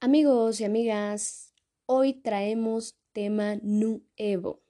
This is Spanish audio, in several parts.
Amigos y amigas, hoy traemos tema nuevo.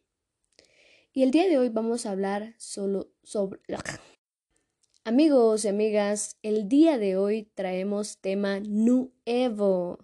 Y el día de hoy vamos a hablar solo sobre... Amigos y amigas, el día de hoy traemos tema nuevo.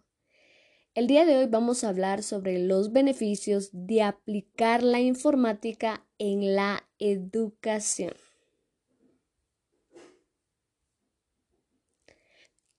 El día de hoy vamos a hablar sobre los beneficios de aplicar la informática en la educación.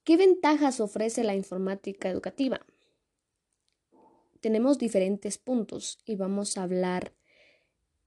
¿Qué ventajas ofrece la informática educativa? Tenemos diferentes puntos y vamos a hablar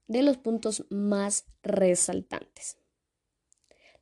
de los puntos más resaltantes.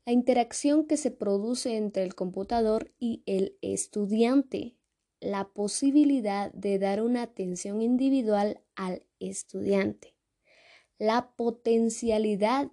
La interacción que se produce entre el computador y el estudiante. La posibilidad de dar una atención individual al estudiante. La potencialidad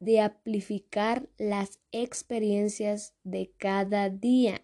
de amplificar las experiencias de cada día.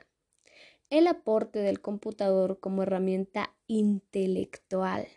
El aporte del computador como herramienta intelectual.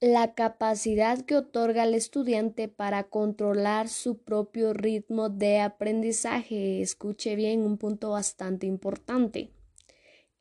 La capacidad que otorga al estudiante para controlar su propio ritmo de aprendizaje. Escuche bien un punto bastante importante.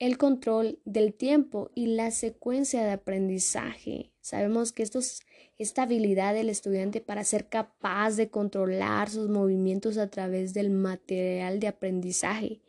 El control del tiempo y la secuencia de aprendizaje. Sabemos que esto es esta habilidad del estudiante para ser capaz de controlar sus movimientos a través del material de aprendizaje,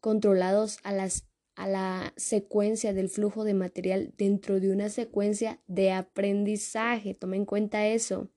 controlados a, las, a la secuencia del flujo de material dentro de una secuencia de aprendizaje. Tome en cuenta eso.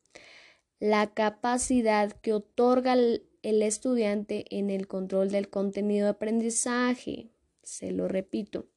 La capacidad que otorga el estudiante en el control del contenido de aprendizaje. Se lo repito.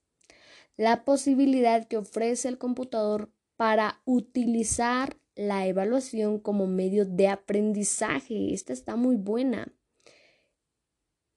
La posibilidad que ofrece el computador para utilizar la evaluación como medio de aprendizaje. Esta está muy buena.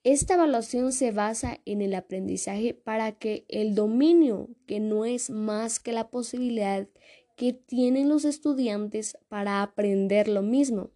Esta evaluación se basa en el aprendizaje para que el dominio, que no es más que la posibilidad que tienen los estudiantes para aprender lo mismo,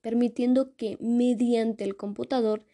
permitiendo que mediante el computador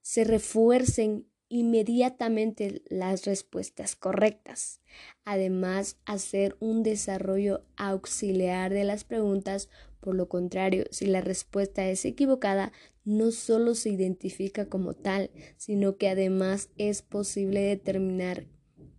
se refuercen inmediatamente las respuestas correctas. Además, hacer un desarrollo auxiliar de las preguntas. Por lo contrario, si la respuesta es equivocada, no solo se identifica como tal, sino que además es posible determinar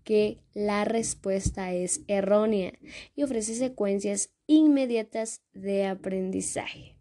que la respuesta es errónea y ofrece secuencias inmediatas de aprendizaje.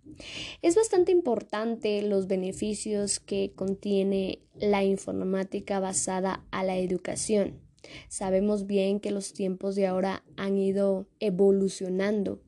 Es bastante importante los beneficios que contiene la informática basada a la educación. Sabemos bien que los tiempos de ahora han ido evolucionando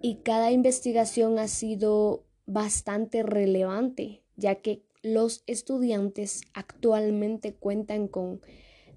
y cada investigación ha sido bastante relevante, ya que los estudiantes actualmente cuentan con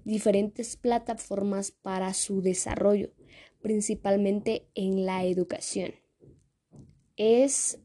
diferentes plataformas para su desarrollo, principalmente en la educación. Es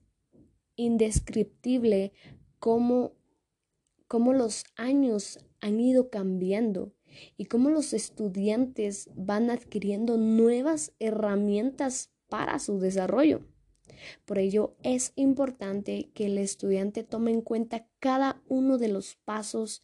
indescriptible cómo, cómo los años han ido cambiando y cómo los estudiantes van adquiriendo nuevas herramientas para su desarrollo. Por ello es importante que el estudiante tome en cuenta cada uno de los pasos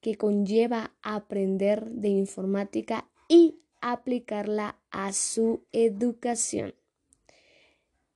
que conlleva aprender de informática y aplicarla a su educación.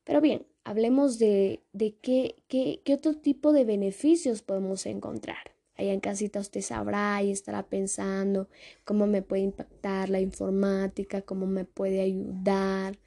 Pero bien, hablemos de, qué, qué, qué otro tipo de beneficios podemos encontrar. Allá en casita usted sabrá y estará pensando cómo me puede impactar la informática, cómo me puede ayudar.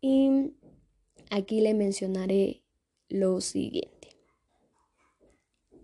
Y aquí le mencionaré lo siguiente.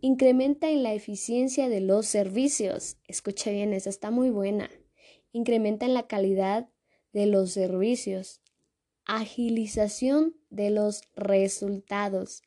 Incrementa en la eficiencia de los servicios. Escucha bien, esa está muy buena. Incrementa en la calidad de los servicios. Agilización de los resultados.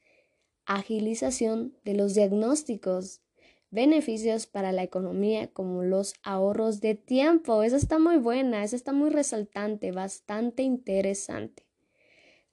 Agilización de los diagnósticos beneficios para la economía como los ahorros de tiempo. Esa está muy buena, esa está muy resaltante, bastante interesante.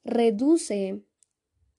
Reduce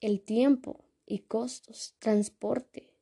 el tiempo y costos, transporte.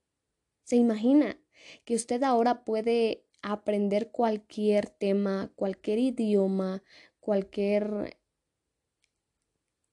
¿Se imagina que usted ahora puede aprender cualquier tema, cualquier idioma, cualquier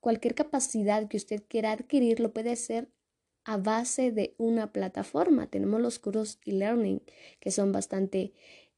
cualquier capacidad que usted quiera adquirir lo puede hacer a base de una plataforma. Tenemos los cursos e-learning que son bastante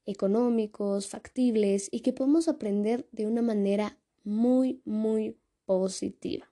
económicos, factibles y que podemos aprender de una manera muy, muy positiva.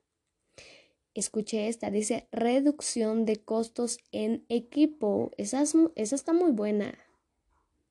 Escuche esta, dice reducción de costos en equipo. Esa, esa está muy buena.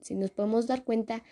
Si nos podemos dar cuenta,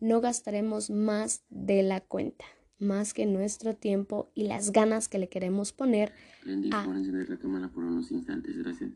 no gastaremos más de la cuenta, más que nuestro tiempo y las ganas que le queremos poner. a... la cámara por unos instantes, gracias.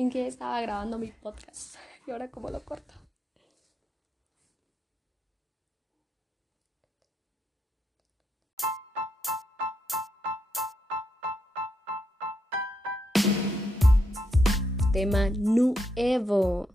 en que estaba grabando mi podcast. Y ahora cómo lo corto. Nuevo.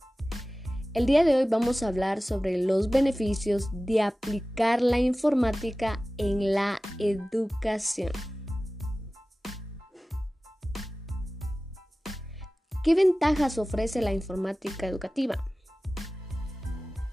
El día de hoy vamos a hablar sobre los beneficios de aplicar la informática en la educación. ¿Qué ventajas ofrece la informática educativa?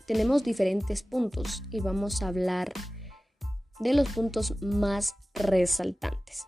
Tenemos diferentes puntos y vamos a hablar de los puntos más resaltantes.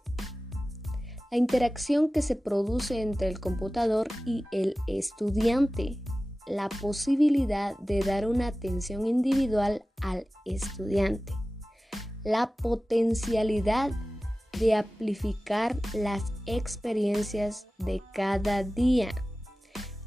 La interacción que se produce entre el computador y el estudiante. La posibilidad de dar una atención individual al estudiante. La potencialidad de amplificar las experiencias de cada día.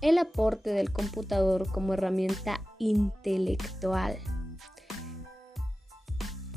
El aporte del computador como herramienta intelectual.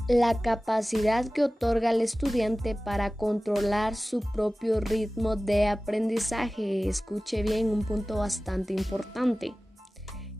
La capacidad que otorga al estudiante para controlar su propio ritmo de aprendizaje. Escuche bien un punto bastante importante.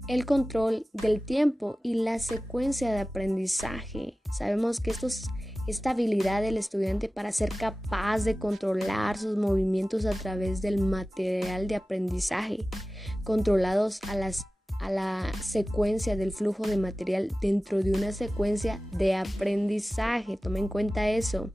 El control del tiempo y la secuencia de aprendizaje. Sabemos que estos esta habilidad del estudiante para ser capaz de controlar sus movimientos a través del material de aprendizaje, controlados a, las, a la secuencia del flujo de material dentro de una secuencia de aprendizaje. Tome en cuenta eso.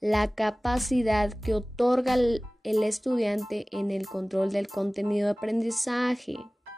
La capacidad que otorga el, el estudiante en el control del contenido de aprendizaje.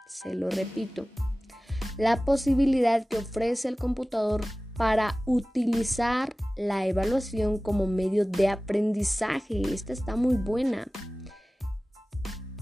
Se lo repito. La posibilidad que ofrece el computador para utilizar la evaluación como medio de aprendizaje. Esta está muy buena.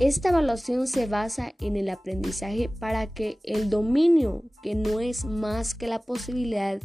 Esta evaluación se basa en el aprendizaje para que el dominio, que no es más que la posibilidad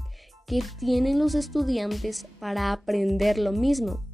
que tienen los estudiantes para aprender lo mismo,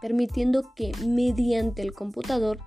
permitiendo que mediante el computador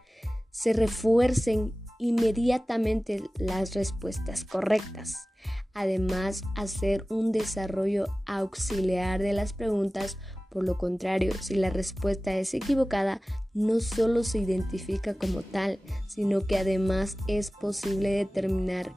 se refuercen inmediatamente las respuestas correctas. Además, hacer un desarrollo auxiliar de las preguntas. Por lo contrario, si la respuesta es equivocada, no solo se identifica como tal, sino que además es posible determinar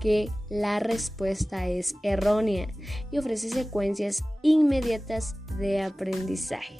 que la respuesta es errónea y ofrece secuencias inmediatas de aprendizaje.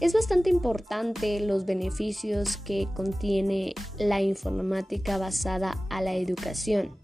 Es bastante importante los beneficios que contiene la informática basada a la educación.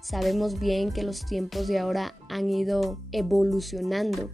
Sabemos bien que los tiempos de ahora han ido evolucionando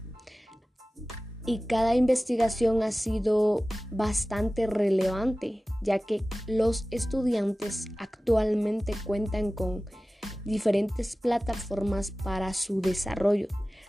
y cada investigación ha sido bastante relevante, ya que los estudiantes actualmente cuentan con diferentes plataformas para su desarrollo,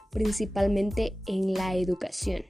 principalmente en la educación.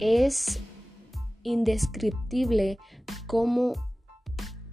Es indescriptible cómo,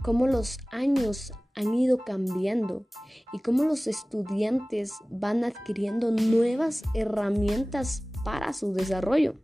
cómo los años han ido cambiando y cómo los estudiantes van adquiriendo nuevas herramientas para su desarrollo.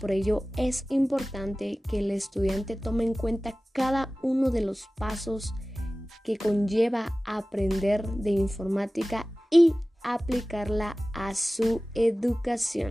Por ello es importante que el estudiante tome en cuenta cada uno de los pasos que conlleva aprender de informática y aplicarla a su educación.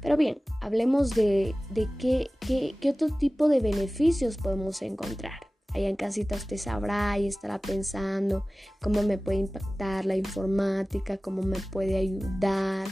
Pero bien, hablemos de, qué, qué otro tipo de beneficios podemos encontrar. Allá en casita usted sabrá y estará pensando cómo me puede impactar la informática, cómo me puede ayudar.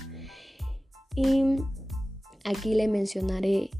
Y aquí le mencionaré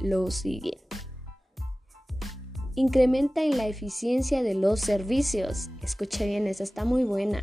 lo siguiente. Incrementa en la eficiencia de los servicios. Escuche bien, esa está muy buena.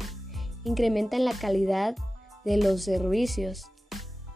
Incrementa en la calidad de los servicios.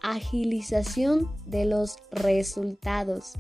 Agilización de los resultados.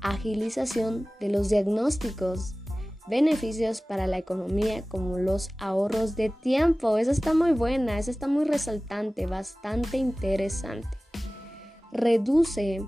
Agilización de los diagnósticos beneficios para la economía como los ahorros de tiempo. Esa está muy buena, esa está muy resaltante, bastante interesante. Reduce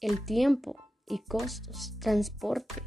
el tiempo y costos, transporte.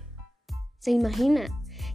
¿Se imagina?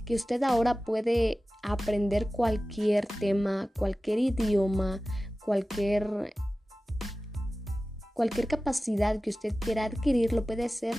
que usted ahora puede aprender cualquier tema, cualquier idioma, cualquier cualquier capacidad que usted quiera adquirir lo puede hacer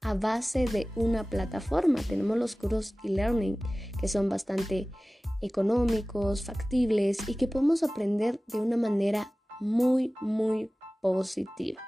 a base de una plataforma. Tenemos los cursos e-learning que son bastante económicos, factibles y que podemos aprender de una manera muy, muy positiva.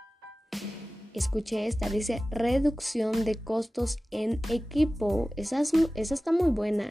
Escuche esta, dice reducción de costos en equipo. Esa, esa está muy buena.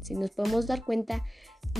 Si nos podemos dar cuenta,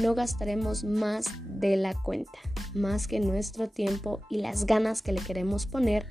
no gastaremos más de la cuenta, más que nuestro tiempo y las ganas que le queremos poner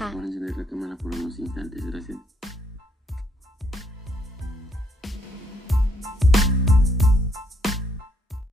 a... la cámara por unos instantes, gracias.